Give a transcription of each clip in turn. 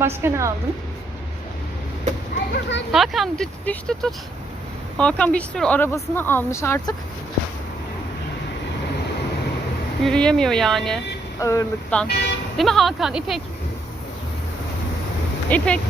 Başka ne aldın? Hakan dü- düştü tut. Hakan bir sürü arabasını almış artık. Yürüyemiyor yani ağırlıktan. Değil mi Hakan? İpek. İpek.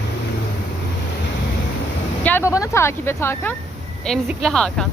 Gel babanı takip et Hakan. Emzikli Hakan.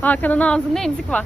Hakan'ın ağzında emzik var.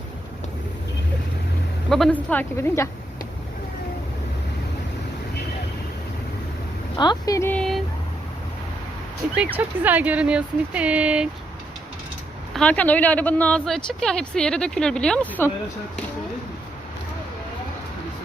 Babanızı takip edin gel. Aferin. İpek çok güzel görünüyorsun İpek. Hakan öyle arabanın ağzı açık ya hepsi yere dökülür biliyor musun?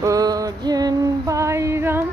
Bugün bayram.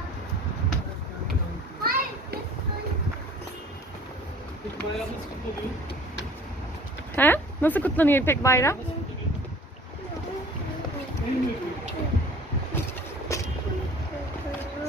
He? Nasıl kutlanıyor İpek bayram?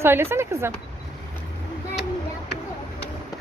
Söylesene kızım.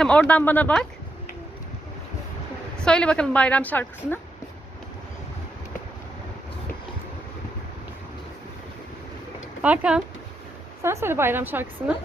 Tamam oradan bana bak. Söyle bakalım bayram şarkısını. Hakan. Sen söyle bayram şarkısını.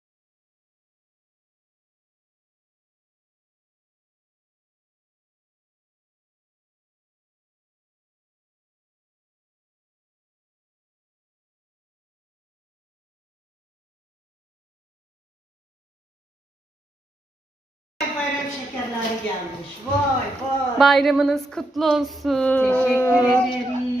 Bayram şekerleri gelmiş. Vay vay. Bayramınız kutlu olsun. Teşekkür ederim.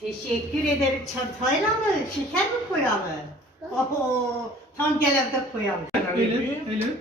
Teşekkür ederim. Çantayla mı? Şeker mi koyalım? Oho, tam gel evde koyalım. Elim, elim.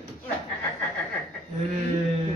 Evet.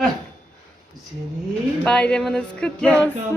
Eh. Seni. Bayramınız kutlu Gel olsun.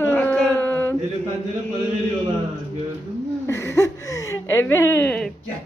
Pendere para veriyorlar. Gördün mü? Evet. Gel.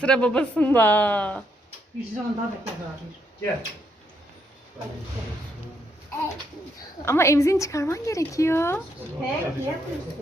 Sıra babasında. 100 lira daha bekle. Gel. Ama emzini çıkarman gerekiyor. Peki yapıyorsun.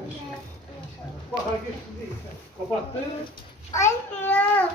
Kapattı. Anne.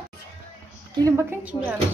Gelin bakın kim gelmiş.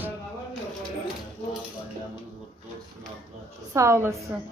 Sağ olasın.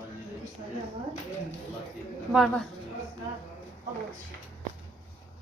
Var var.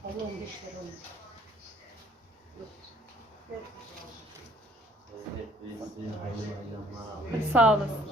Allah'ım beş lira olmuş. Sağ olasın.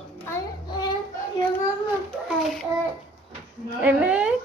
Evet.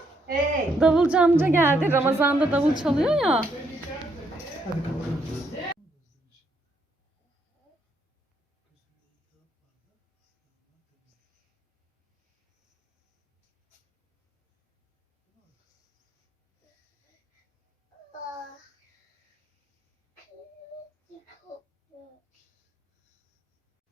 Davulcu amca geldi. Ramazan'da davul çalıyor ya.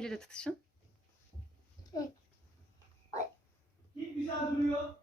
El ele tutuşun. Kim güzel duruyor?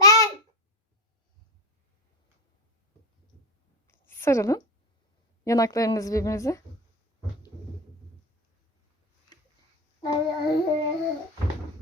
Ben. Sarılın. Yanaklarınız birbirinize.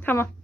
Tamam.